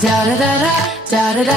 Da da da da da da da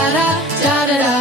da da da.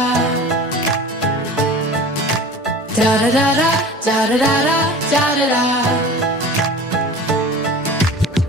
Da da da da da da da da da da.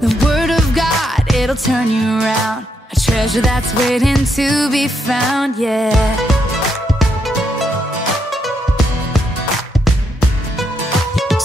The word of God, it'll turn you around. A treasure that's waiting to be found, yeah.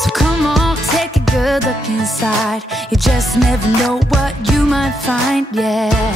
So come on, take a good look inside. You just never know what you might find, yeah.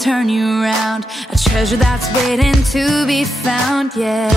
Turn you around. A treasure that's waiting to be found, yeah.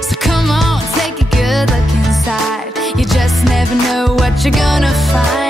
So come on, take a good look inside. You just never know what you're gonna find.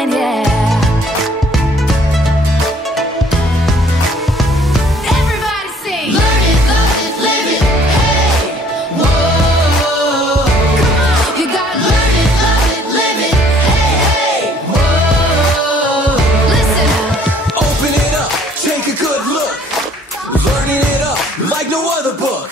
another book.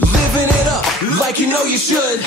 Living it up like you know you should.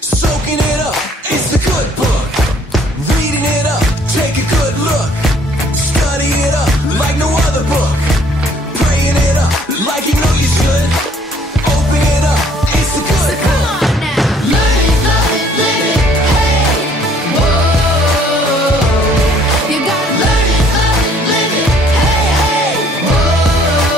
Soaking it up